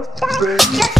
Just